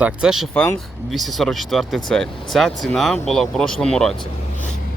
Так, це Шефенг 244 c Ця ціна була в прошлому році.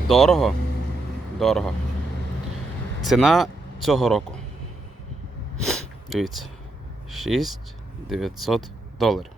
Дорого? Дорого. Ціна цього року. Дивіться. 6900 доларів.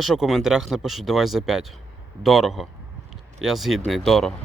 Що в коментарях напишуть давай за 5. Дорого. Я згідний, дорого.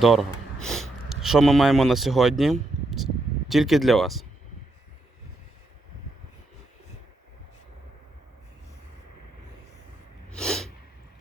Дорого. Що ми маємо на сьогодні? Тільки для вас.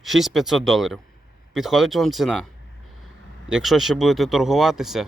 Шість 500 доларів. Підходить вам ціна. Якщо ще будете торгуватися,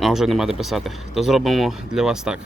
а вже нема де писати, то зробимо для вас так.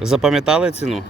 Запам'ятали ціну?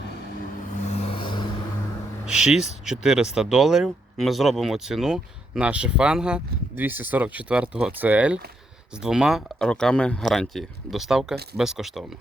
6400 доларів. Ми зробимо ціну на шифанга 244 CL з двома роками гарантії. Доставка безкоштовна.